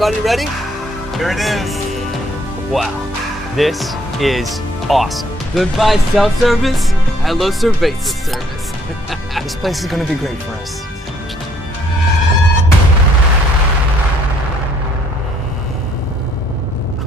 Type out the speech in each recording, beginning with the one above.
Everybody ready? Here it is. Wow, this is awesome. Goodbye self-service, hello cerveza service. This place is gonna be great for us.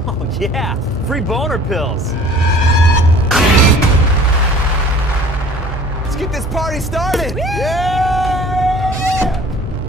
Oh yeah, free boner pills. Let's get this party started!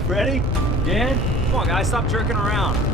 Ready? Dan? Come on, guys, stop jerking around.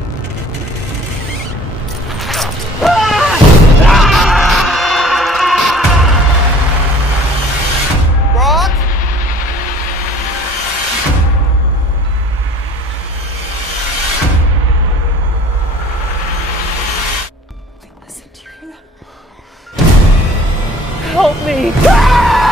Help me! A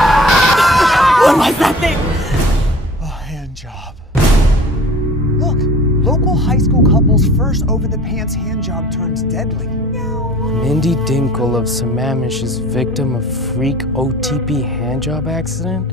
local high school couple's first over the pants hand job turns deadly. Mindy Dinkle of Sammamish is victim of freak OTP handjob accident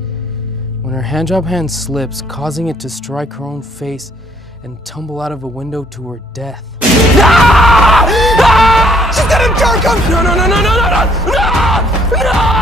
when her handjob hand slips, causing it to strike her own face and tumble out of a window to her death. Ah! Ah! She's gonna jerk him! No, no, no, no, no, no, no! No!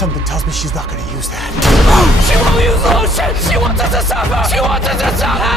Something tells me she's not gonna use that. She won't use lotion! She wants us to suffer! She wants us to suffer!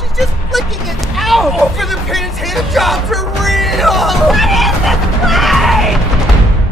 She's just flicking it out! Oh, Over the pants hand jobs are real! What is this place?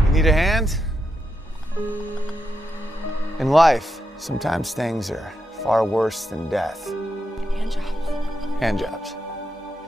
You need a hand? In life, sometimes things are far worse than death. Hand jobs. Hand jobs.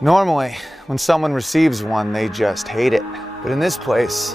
Normally, when someone receives one, they just hate it. But in this place,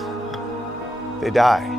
they die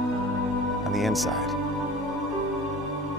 on the inside.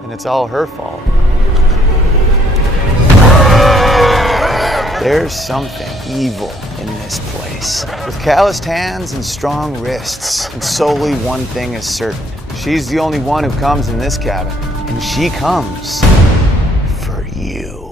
And it's all her fault. There's something evil in this place. With calloused hands and strong wrists, and solely one thing is certain. She's the only one who comes in this cabin, and she comes for you.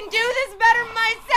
can do this better myself.